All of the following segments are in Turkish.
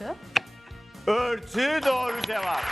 Örtü. Örtü doğru cevap.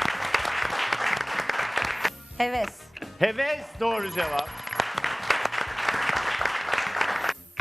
Heves. Heves doğru cevap.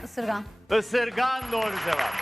Isırgan. Isırgan doğru cevap.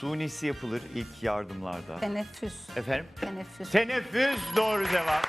Sunisi yapılır ilk yardımlarda. Teneffüs. Efendim? Teneffüs. Teneffüs doğru cevap.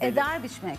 Eder biçmek.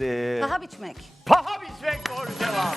Ee, Daha biçmek. paha biçmek doğru cevap.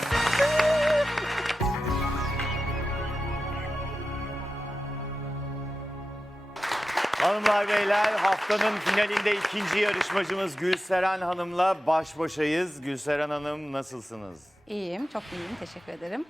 Hanımlar beyler haftanın finalinde ikinci yarışmacımız Gülseren Hanım'la baş başayız. Gülseren Hanım nasılsınız? İyiyim, çok iyiyim. Teşekkür ederim.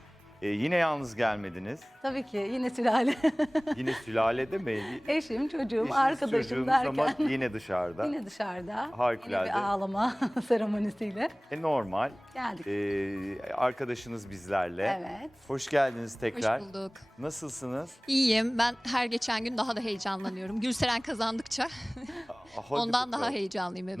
Ee, yine yalnız gelmediniz. Tabii ki yine sülale. Yine sülalede mi? Eşim, çocuğum, Eşiniz, arkadaşım çocuğunuz derken. ama yine dışarıda. Yine dışarıda. Harikulade. Yine bir ağlama seremonisiyle. E, normal. Geldik. Ee, arkadaşınız bizlerle. Evet. Hoş geldiniz Hoş tekrar. bulduk. Nasılsınız? İyiyim. Ben her geçen gün daha da heyecanlanıyorum. Gülseren kazandıkça hadi ondan daha bakalım. heyecanlıyım. Ne Evet.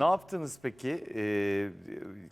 yaptınız peki ee,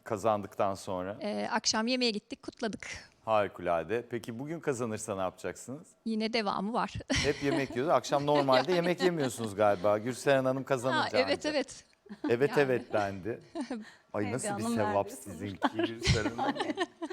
kazandıktan sonra? Ee, akşam yemeğe gittik, kutladık. Harikulade. Peki bugün kazanırsa ne yapacaksınız? Yine devamı var. Hep yemek yiyoruz. Akşam normalde yemek yemiyorsunuz galiba. Gürselen Hanım ha, kazanınca. evet anca. evet. Evet Yani. evet dendi. Ay nasıl bir sevap sizinki Gürselen Hanım.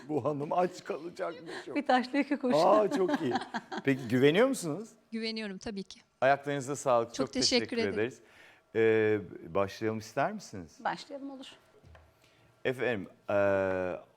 Bu hanım aç kalacakmış. Bir taşla iki kuş. Aa çok iyi. Peki güveniyor musunuz? Güveniyorum tabii ki. Ayaklarınıza sağlık. Çok, Çok teşekkür ederim. ederiz. Ee, başlayalım ister misiniz? Başlayalım olur. Efendim, e,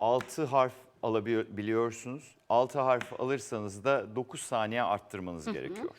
6 harf alabiliyorsunuz. 6 harf alırsanız da 9 saniye arttırmanız gerekiyor.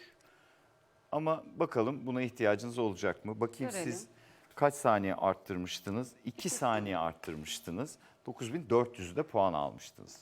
Ama bakalım buna ihtiyacınız olacak mı? Bakayım Görelim. siz kaç saniye arttırmıştınız? 2 saniye arttırmıştınız. 9400 de puan almıştınız.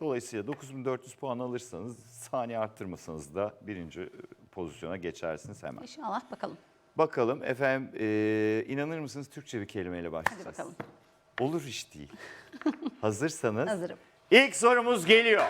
Dolayısıyla 9400 puan alırsanız saniye arttırmasanız da birinci e, pozisyona geçersiniz hemen. İnşallah bakalım. Bakalım efendim e, inanır mısınız Türkçe bir kelimeyle Hadi başlayacağız. bakalım. Olur iş değil. Hazırsanız Hazırım. İlk sorumuz geliyor.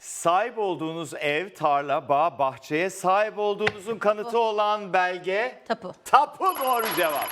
Sahip olduğunuz ev, tarla, bağ, bahçeye sahip olduğunuzun kanıtı olan belge Tapu. tapu doğru cevap.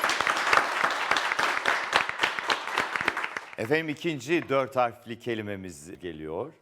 Efendim ikinci dört harfli kelimemiz geliyor.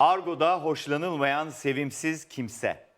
Argo'da hoşlanılmayan sevimsiz kimse.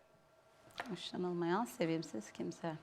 Hoşlanılmayan, sevimsiz kimse.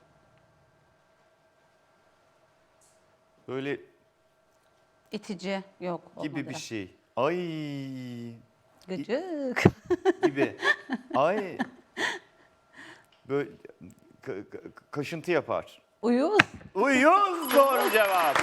Böyle İtici yok. gibi olmadı. bir şey. Ay Gıcık. gibi. Ay. Böyle ka- ka- kaşıntı yapar. Uyuz. Uyuz doğru cevap.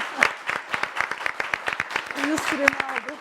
Uyuz süremi aldı.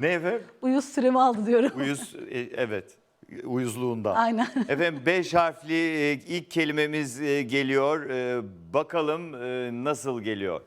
Ne efendim? Uyuz süremi aldı diyorum. Uyuz e, evet. Uyuzluğundan. Aynen. Efendim beş harfli e, ilk kelimemiz e, geliyor. E, Bakalım e, nasıl geliyor.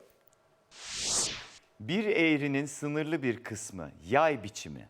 Bir eğrinin sınırlı bir kısmı yay biçimi.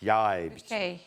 Yay biçimi. Şey,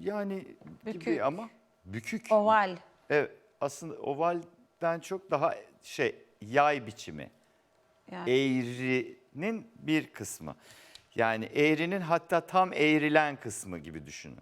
Yani Bükük. gibi ama bükük. oval. Evet aslında ovalden çok daha şey yay biçimi. Yani Eğrinin bir kısmı. Yani eğrinin hatta tam eğrilen kısmı gibi düşünün.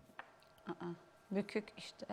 bükük işte.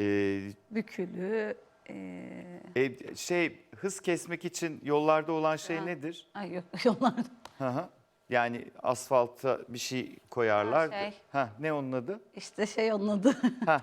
Ee, Bükülü. eee, e, şey hız kesmek için yollarda olan şey Ha. nedir? ay yok yollarda. Hı hı. Yani asfalta bir şey koyarlar. Ha, şey. Ha, ne onun adı? İşte şey onun adı. Ha.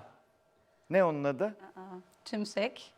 Ne onun adı? Tümsek.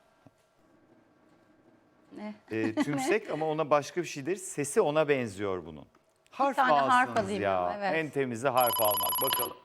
Ne? Ee, tümsek ama ona başka bir şey deriz. Sesi ona benziyor bunun. Harf tane alsınız harf alayım ya. evet. En temizi harf almak. Bakalım.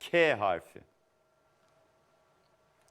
K harfi.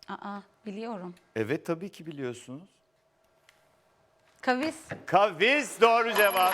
Aa biliyorum. Evet tabii ki biliyorsunuz. Kavis. Kavis doğru cevap.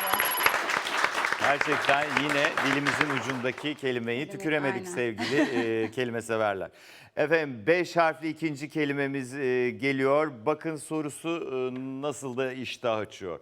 Gerçekten yine dilimizin ucundaki kelimeyi Kelime, tüküremedik aynen. sevgili e, kelime severler. Efendim beş harfli ikinci kelimemiz e, geliyor. Bakın sorusu e, nasıl da iştah açıyor.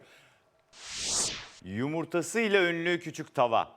Yumurtasıyla ünlü küçük tava.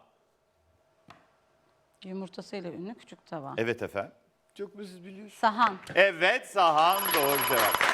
Yumurtasıyla ünlü küçük tava. Evet efendim. Çok mu siz biliyorsunuz? Sahan. Evet Sahan doğru cevap.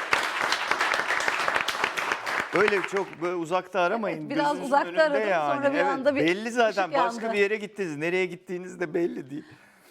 Öyle çok böyle uzakta aramayın. Evet, biraz Gözünüzün uzakta önünde aradım, sonra bir evet, anda bir belli zaten ışık başka yandı. bir yere gittiniz. Nereye gittiğiniz de belli değil.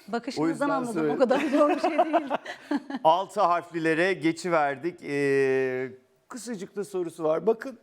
Bakışınızdan yüzden anladım. söyledim. O kadar zor bir şey değil. Altı harflilere geçiverdik. Ee, Kısacık da sorusu var. Bakın.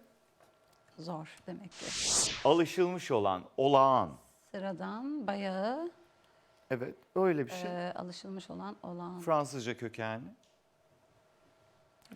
Zor demek ki. Alışılmış olan, olağan. Sıradan, bayağı, Evet, öyle bir şey. e, alışılmış olan, olan, Fransızca kökenli.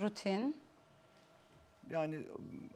rutin, Yani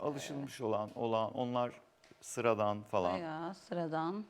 alışılmış olan, olağan, onlar sıradan falan. bayağı, sıradan,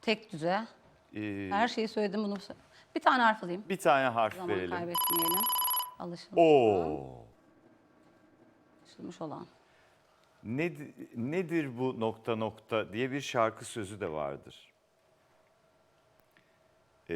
tek düze. Ee, Her şeyi söyledim bunu. Bir tane harf alayım. bir tane harf Zaman verelim. kaybetmeyelim. Alışılmış, Oo. alışılmış olan. Nedir, nedir bu nokta nokta diye bir şarkı sözü de vardır. Ee,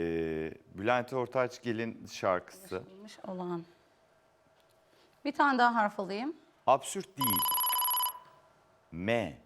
Bülent Ortaçgil'in şarkısı. Alışılmış olan. Bir tane daha harf alayım. Absürt değil. M.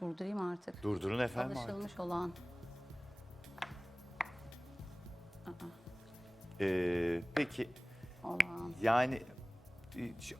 Durdurayım artık. Durdurun efendim artık. Alışılmış olan. Ee, peki Olan. yani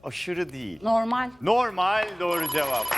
aşırı değil. Normal. Normal doğru cevap.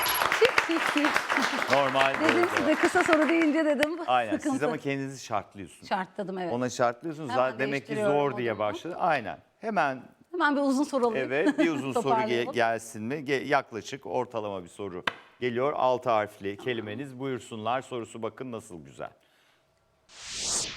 Normal doğru Dedim cevap. size kısa soru deyince dedim. Aynen Sıkıntı. siz ama kendinizi şartlıyorsunuz. Şartladım evet. Ona şartlıyorsunuz. Hemen Zaten demek ki zor onu. diye başladı. Aynen. Hemen Hemen bir uzun soru alayım. evet bir uzun soru ge- gelsin mi? Ge- yaklaşık ortalama bir soru geliyor. Altı harfli kelimeniz buyursunlar. Sorusu bakın nasıl güzel.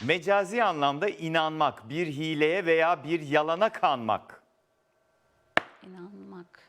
Mecazi anlamda inanmak, bir hileye veya bir yalana kanmak. İnanmak.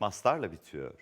Mastarla bitiyor.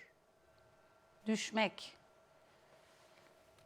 Düşmek.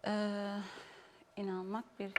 Ee, inanmak bir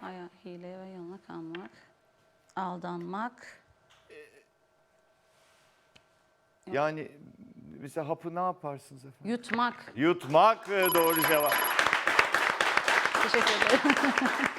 haya, hile ve yalana kanmak. Aldanmak. Yani mesela hapı ne yaparsınız efendim? Yutmak. Yutmak e, doğru cevap. Teşekkür ederim.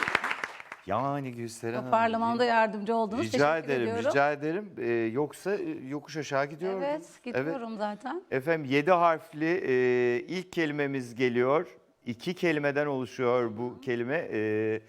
Yani Gülseren Hanım. Toparlamamda yardımcı oldunuz. Rica Teşekkür ederim, ediyorum. rica ederim. Ee, yoksa e, yokuş aşağı gidiyor. Evet, gidiyorum zaten. Efendim 7 harfli e, ilk kelimemiz geliyor. İki kelimeden oluşuyor bu kelime. E,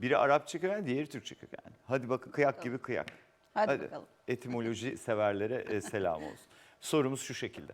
biri Arapça köken, diğeri Türkçe köken. Hadi bakın kıyak gibi kıyak. Hadi, bakalım. Etimoloji severlere e, selam olsun. Sorumuz şu şekilde.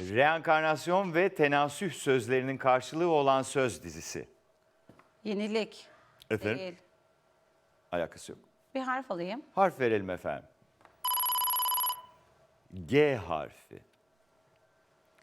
Reenkarnasyon ve tenasüh sözlerinin karşılığı olan söz dizisi. Yenilik. Efendim? Değil. Alakası yok. Bir harf alayım. Harf verelim efendim. G harfi.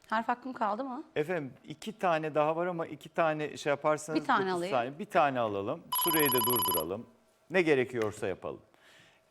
Harf hakkım kaldı mı? Efendim iki tane daha var ama iki tane şey yaparsanız Bir tane dokuz alayım. saniye. Bir tane alalım. Süreyi de durduralım. Ne gerekiyorsa yapalım.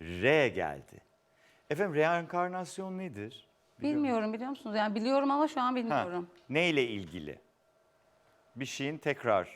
R geldi. Efendim reenkarnasyon nedir? Biliyor? Bilmiyorum biliyor musunuz? Yani biliyorum ama şu an Ha, bilmiyorum. neyle ilgili? Bir şeyin tekrar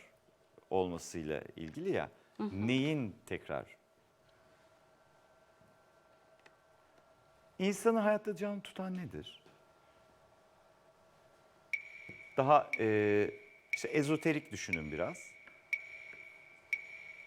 olmasıyla ilgili ya. Neyin tekrar? İnsanı hayatta can tutan nedir? Daha e, işte ezoterik düşünün biraz.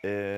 E,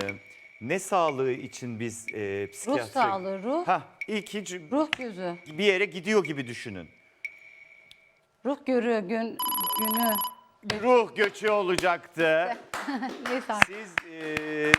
ne sağlığı için biz e, Ruh psikiyatri... sağlığı, ruh, Ha, ilk hiç ruh gözü. bir yere gidiyor gibi düşünün. Ruh görü, gün, günü. Ruh göçü olacaktı. Neyse artık. Siz e,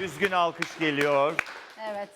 üzgün alkış geliyor. Evet.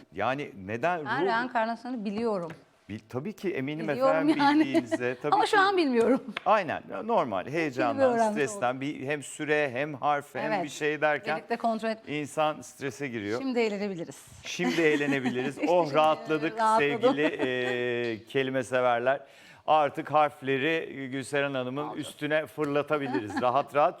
Yani neden Ben ruh? reenkarnasyonu biliyorum. Bil- tabii ki eminim Biliyorum efendim yani. bildiğinize. Tabii Ama ki- şu an bilmiyorum. Aynen normal heyecandan, stresten bir hem süre hem harf hem Evet. bir şey derken Birlikte kontrol et. insan strese giriyor. Şimdi, Şimdi eğlenebiliriz. eğlenebiliriz. oh rahatladık sevgili e, kelime severler. Artık harfleri Gülseren Hanım'ın üstüne fırlatabiliriz rahat rahat.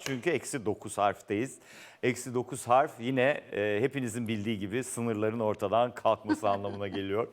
Çünkü eksi 9 harfteyiz. Eksi 9 harf yine e, hepinizin bildiği gibi sınırların ortadan kalkması anlamına geliyor.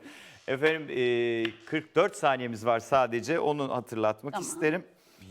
Efendim e, 44 saniyemiz var sadece onu hatırlatmak Tamam. isterim.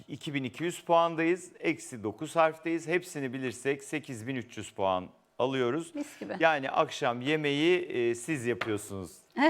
2200 puandayız. Eksi 9 harfteyiz. Hepsini bilirsek 8300 puan alıyoruz. Mis gibi. Yani akşam yemeği e, siz yapıyorsunuz.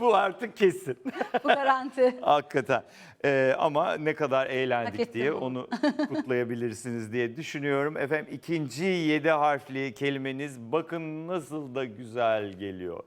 Bu artık kesin. Bu garanti. Hakikaten. Ee, ama ne kadar eğlendik diye bunu. onu kutlayabilirsiniz diye düşünüyorum. Efendim ikinci yedi harfli kelimeniz bakın nasıl da güzel geliyor.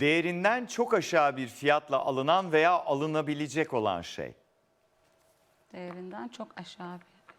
Değerinden çok aşağı bir fiyatla alınan veya alınabilecek olan şey Değerinden çok aşağı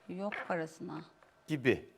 bir yok parasına. gibi.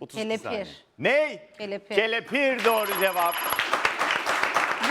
32 kelepir. saniye. Ne? Kelepir. Kelepir doğru cevap.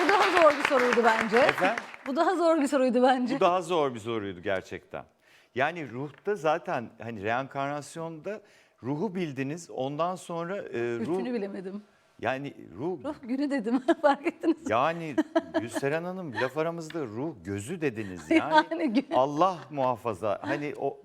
Bu daha zor bir soruydu bence. Efendim? Bu daha zor bir soruydu bence. Bu daha zor bir soruydu gerçekten. Yani ruhta zaten hani reenkarnasyonda Ruhu bildiniz. Ondan sonra e, ruh bilemedim. Yani ruh Ruh günü dedim. Fark ettiniz. yani Gülseren Hanım laf aramızda ruh gözü dediniz. Yani Yani Allah muhafaza. Hani o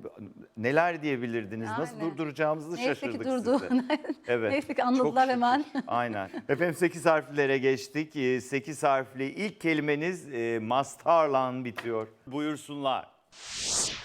neler diyebilirdiniz? Nasıl Yani. durduracağımızı Neyse ki şaşırdık durdu. size. Evet. Neyse ki Çok anladılar şükür. hemen. Aynen. Efendim 8 harflere geçtik. 8 harfli ilk kelimeniz e, mastarla bitiyor. Buyursunlar.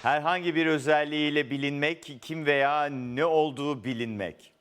Herhangi bir özelliğiyle bilinmek, kim veya ne olduğu bilinmek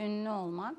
Ünlü olmak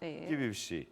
değil. gibi bir şey.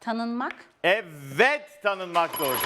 Tanınmak. Evet tanınmak doğru.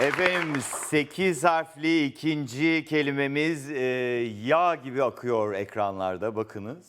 Efendim 8 harfli ikinci kelimemiz e, yağ gibi akıyor ekranlarda bakınız.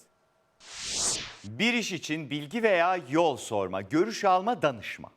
Bir iş için bilgi veya yol sorma, görüş alma, danışma.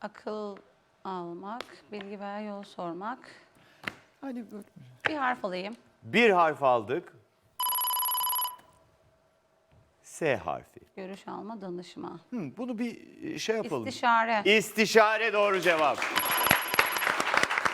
Akıl almak. Bilgi veya yol sormak. Hani Bir harf alayım. bir harf aldık. S harfi. Görüş alma, danışma. Hı, bunu bir şey yapalım. İstişare. İstişare doğru cevap.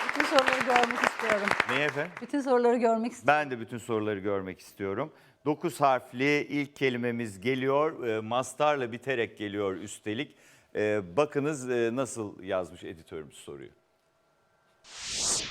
Bütün soruları görmek istiyorum. Ne efendim? Bütün soruları görmek istiyorum. Ben de bütün soruları görmek istiyorum. 9 harfli ilk kelimemiz geliyor. E, mastarla biterek geliyor üstelik. E, bakınız e, nasıl yazmış editörümüz soruyu.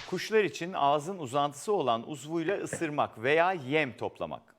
Kuşlar için ağzın uzantısı olan uzvuyla ısırmak veya yem toplamak.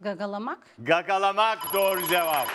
Gagalamak. Gagalamak doğru cevap.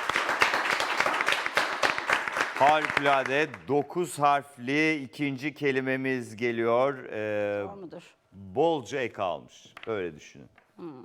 Harikulade 9 harfli ikinci kelimemiz geliyor. E, Zor mudur? bolca ek almış. Öyle düşünün.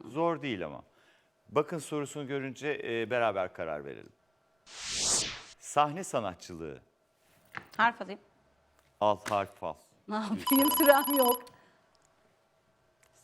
Zor değil ama. Bakın sorusunu görünce e, beraber karar verelim. Sahne sanatçılığı. Harf alayım. Al harf al. Ne yapayım? Sürem yok.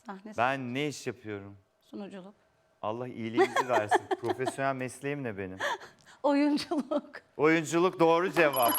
Sahne Ben ne iş yapıyorum? sunuculuk. Allah iyiliğinizi versin. Profesyonel mesleğim ne benim? Oyunculuk. Oyunculuk doğru cevap.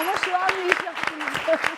Ama şu an ne iş yaptınız?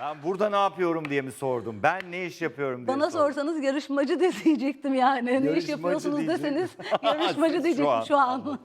Ben burada ne yapıyorum diye mi sordum? Ben ne iş yapıyorum diye Bana sordum. sorsanız yarışmacı de diyecektim yani. ne iş Yarışmacı yapıyorsunuz diyecektim. deseniz yarışmacı Şu diyecektim an, şu an.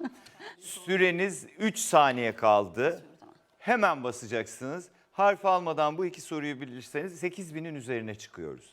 Süreniz 3 saniye kaldı. Hemen basacaksınız. Harf almadan bu iki soruyu bilirseniz 8000'in üzerine çıkıyoruz.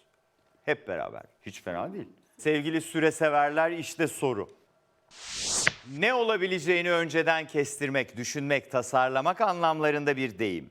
Hep beraber. Hiç fena değil. Sevgili süre severler işte soru. Ne olabileceğini önceden kestirmek, düşünmek, tasarlamak anlamlarında bir deyim.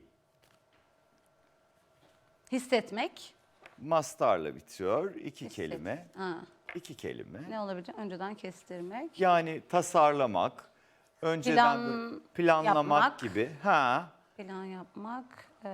Hissetmek. Mastarla bitiyor. İki hisset- kelime. Ha, İki kelime. ne olabilecek? Önceden kestirmek. Yani tasarlamak, önceden Plan planlamak yapmak. gibi. Ha. Plan yapmak. eee,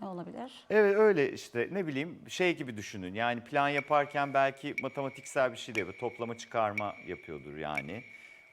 ne olabilir? Evet öyle işte ne bileyim şey gibi düşünün. Yani plan yaparken belki matematiksel bir şey de yapıyor. Toplama çıkarma yapıyordur yani.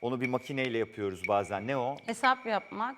Onu bir makineyle yapıyoruz bazen. Ne o? Hesap yapmak.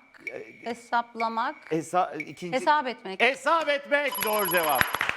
Hesaplamak. Hesa ikinci... Hesap etmek. Hesap etmek doğru cevap.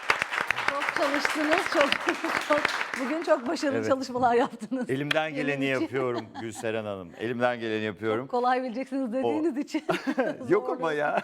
Çalıştınız. Çok, çok bugün çok başarılı Evet. çalışmalar yaptınız. Elimden geleni için. yapıyorum Gülseren Hanım. Elimden geleni yapıyorum. Kolay bileceksiniz dediğiniz için. Yok Zor. ama ya.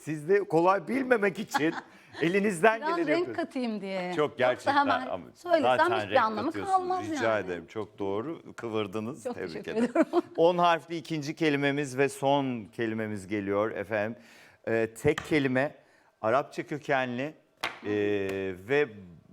Siz de kolay bilmemek için elinizden Biraz geleni renk yapıyorsunuz. katayım diye. Çok gerçekten Yoksa hemen ama söylesem zaten hiçbir renk anlamı katıyorsunuz. kalmaz Rica yani. ederim. Çok doğru. Kıvırdınız. Çok Tebrik teşekkür ederim. ediyorum. 10 harfli ikinci kelimemiz ve son kelimemiz geliyor efendim. Ee, tek kelime Arapça kökenli ee, ve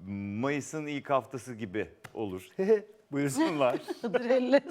Mayıs'ın ilk haftası gibi olur. Buyursunlar. Hıdrellez.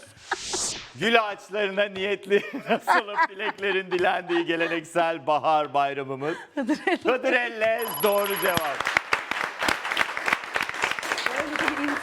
Gül ağaçlarına niyetli nasıl dileklerin dilendiği geleneksel bahar bayramımız. Hıdrellez doğru cevap.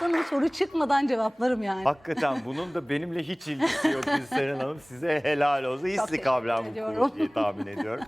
İnsanın soru çıkmadan cevaplarım yani. Hakikaten bunun da benimle hiç ilgisi yok Gülseren Hanım. Size helal olsun. Hisli kavram bu diye tahmin ediyorum.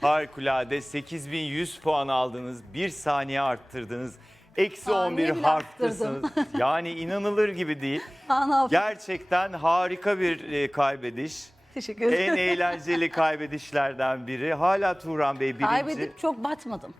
Harikulade 8100 puan aldınız. Bir saniye arttırdınız. Eksi Saniye 11 bile harftasınız. Yani inanılır gibi değil. Ha, ne yapayım? Gerçekten harika bir e, kaybediş. Teşekkür En ederim. eğlenceli kaybedişlerden biri. Hala Turan Bey birinci. Kaybedip çok batmadım.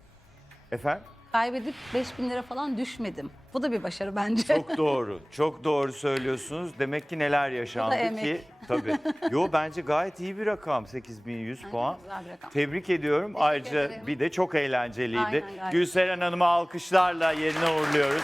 Efendim? Kaybedip 5000 lira falan düşmedim. Bu da bir başarı bence. Çok doğru. Çok doğru söylüyorsunuz. Demek ki neler yaşandı emek. ki. Tabii. Yo bence gayet iyi bir rakam 8100 puan. güzel bir rakam. Tebrik ediyorum. Ayrıca ederim. bir de çok eğlenceliydi. Aynen, gayet. Gülseren Hanım'ı alkışlarla yerine uğurluyoruz.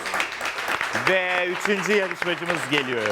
Ve üçüncü yarışmacımız geliyor.